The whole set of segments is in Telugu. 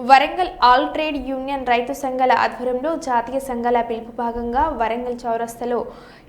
వరంగల్ ఆల్ ట్రేడ్ యూనియన్ రైతు సంఘాల ఆధ్వర్యంలో జాతీయ సంఘాల పిలుపు భాగంగా వరంగల్ చౌరస్తలో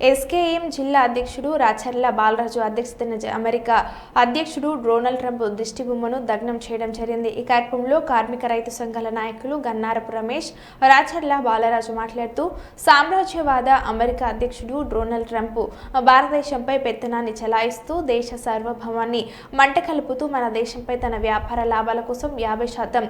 ఎస్కేఎం జిల్లా అధ్యక్షుడు రాచర్ల బాలరాజు అధ్యక్షతన జ- అమెరికా అధ్యక్షుడు డొనాల్డ్ ట్రంప్ దిష్టి బొమ్మను దగ్నం చేయడం జరిగింది. ఈ కార్యక్రమంలో కార్మిక రైతు సంఘాల నాయకులు గన్నారపు రమేష్ రాచర్ల బాలరాజు మాట్లాడుతూ సామ్రాజ్యవాద అమెరికా అధ్యక్షుడు డొనాల్డ్ ట్రంప్ భారతదేశంపై పెత్తనాన్ని చెలాయిస్తూ దేశ సార్వభౌమాన్ని మంట కలుపుతూ మన దేశంపై తన వ్యాపార లాభాల కోసం యాభై శాతం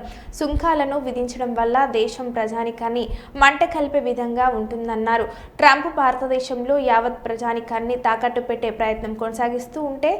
సుంకాలను విధించడం వల్ల దేశం ప్రజానికాన్ని మంట కలిపే విధంగా ఉంటుందన్నారు. ట్రంప్ భారతదేశంలో యావత్ ప్రజానికాన్ని తాకట్టు పెట్టే ప్రయత్నం కొనసాగిస్తూ ఉంటే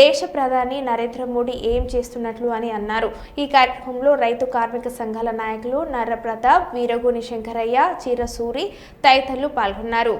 దేశ ప్రధాని నరేంద్ర మోడీ ఏం చేస్తున్నట్లు అని అన్నారు. ఈ కార్యక్రమంలో రైతు కార్మిక సంఘాల నాయకులు నర్ర ప్రతాప్ వీరగోని శంకరయ్య చీరసూరి తదితరులు పాల్గొన్నారు.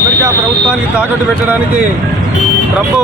అమెరికా ప్రభుత్వానికి తాకట్టు పెట్టడానికి ట్రంప్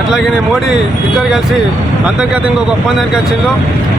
అట్లాగే మోడీ ఇద్దరు కలిసి అంతర్గతంగా ఒక ఒప్పందానికి వచ్చిందో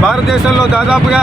భారతదేశంలో దాదాపుగా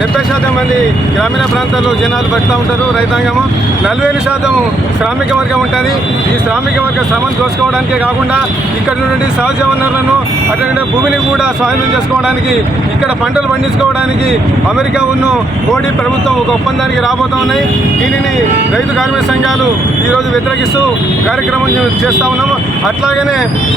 డెబ్బై శాతం మంది గ్రామీణ ప్రాంతాల్లో జనాలు పెడతా ఉంటారు రైతాంగము. నలభై శాతం శ్రామిక వర్గం ఉంటుంది. ఈ శ్రామిక వర్గ శ్రమను దోసుకోవడానికే కాకుండా ఇక్కడ నుండి సహజ వనరులను అటువంటి భూమిని కూడా స్వాధీనం చేసుకోవడానికి ఇక్కడ పంటలు పండించుకోవడానికి అమెరికా ఉన్న మోడీ ప్రభుత్వం ఒక ఒప్పందానికి రాబోతా ఉన్నాయి దీనిని రైతు కార్మిక సంఘాలు ఈరోజు వ్యతిరేకిస్తూ కార్యక్రమం చేస్తూ ఉన్నాము. అట్లాగనే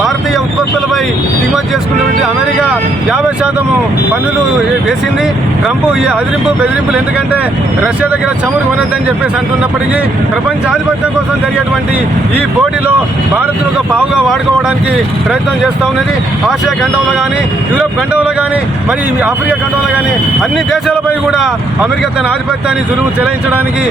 భారతీయ ఉత్పత్తులపై దిగుమతి చేసుకున్నటువంటి అమెరికా యాభై శాతము పన్నులు వేసింది. ట్రంప్ ఈ అదిరింపు బెదిరింపులు ఎందుకంటే రష్యా దగ్గర చమురు కొనద్దని చెప్పేసి అంటున్నప్పటికీ ప్రపంచ ఆధిపత్యం కోసం జరిగేటువంటి ఈ పోటీలో భారత్ ఒక పావుగా వాడుకోవడానికి ప్రయత్నం చేస్తూ ఉన్నది. ఆసియా ఖండంలో కానీ యూరోప్ ఖండంలో కానీ మరి ఈ ఆఫ్రికా ఖండంలో కానీ అన్ని దేశాలపై కూడా అమెరికా తన ఆధిపత్యాన్ని జులుము చెలాయించడానికి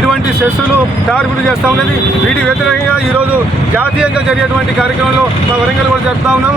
ఇటువంటి శస్సులు టార్గులు చేస్తూ ఉన్నది. వీటి వ్యతిరేకంగా ఈరోజు జాతీయంగా జరిగేటువంటి కార్యక్రమంలో మా వరంగల్ కూడా జరుపుతా ఉన్నాం.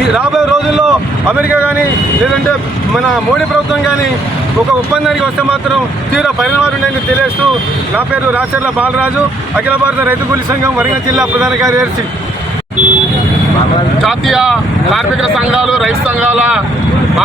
ఈ రాబోయే రోజుల్లో అమెరికా కానీ లేదంటే మన మోడీ ప్రభుత్వం కానీ ఒక ఒప్పందానికి వస్తే మాత్రం తీవ్ర పరిణామాలు ఉన్నాయని తెలియజేస్తూ నా పేరు రాచర్ల బాలరాజు అఖిల భారత రైతు కూలీ సంఘం వరంగల్ జిల్లా ప్రధాన కార్యదర్శి. జాతీయ కార్మిక సంఘాలు రైతు సంఘాల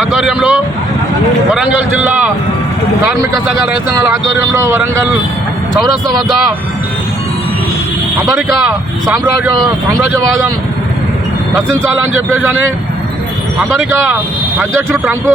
ఆధ్వర్యంలో వరంగల్ జిల్లా కార్మిక సంఘ రైతు సంఘాల ఆధ్వర్యంలో వరంగల్ చౌరస్తా వద్ద అమెరికా సామ్రాజ్య సామ్రాజ్యవాదం రచించాలని చెప్పేసి అని అమెరికా అధ్యక్షుడు ట్రంప్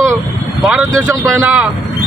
భారతదేశం పైన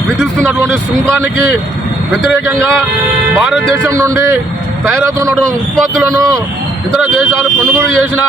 విధిస్తున్నటువంటి సుంకానికి వ్యతిరేకంగా భారతదేశం నుండి తయారవుతున్నటువంటి ఉత్పత్తులను ఇతర దేశాలు కొనుగోలు చేసిన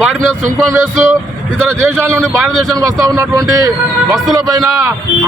వాటి మీద సుంకం వేస్తూ ఇతర దేశాల నుండి భారతదేశానికి వస్తూ ఉన్నటువంటి వస్తువులపైన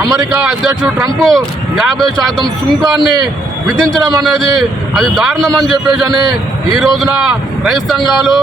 అమెరికా అధ్యక్షుడు ట్రంప్ యాభై శాతం సుంకాన్ని విధించడం అనేది అది దారుణం అని చెప్పేసి అని ఈ రోజున రైతు సంఘాలు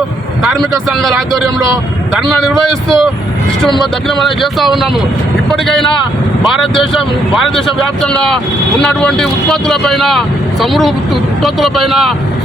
కార్మిక సంఘాల ఆధ్వర్యంలో ధర్నా నిర్వహిస్తూ ఇష్టం దగ్గర మనం చేస్తూ ఉన్నాము. ఇప్పటికైనా భారతదేశం భారతదేశ వ్యాప్తంగా ఉన్నటువంటి ఉత్పత్తులపైన చమురు ఉత్పత్తులపైన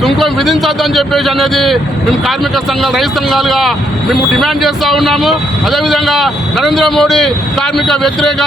సుంకం విధించొద్దని చెప్పేసి అనేది మేము కార్మిక సంఘాలు రైతు సంఘాలుగా మేము డిమాండ్ చేస్తూ ఉన్నాము. అదేవిధంగా నరేంద్ర మోడీ కార్మిక వ్యతిరేక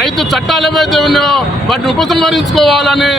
రైతు చట్టాలు ఏవైతే ఉన్నాయో వాటిని ఉపసంహరించుకోవాలని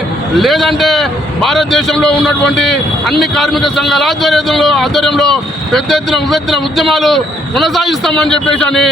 లేదంటే భారతదేశంలో ఉన్నటువంటి అన్ని కార్మిక సంఘాల ఆధ్వర్యంలో ఆధ్వర్యంలో పెద్ద ఎత్తున ఉద్యమాలు కొనసాగిస్తామని చెప్పేసి అని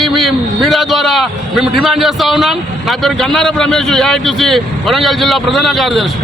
ఈ మీ మీడియా ద్వారా మేము డిమాండ్ చేస్తూ ఉన్నాం. నా పేరు గన్నారపు రమేష్ ఏఐటీసీ వరంగల్ జిల్లా ప్రధాన కార్యదర్శి.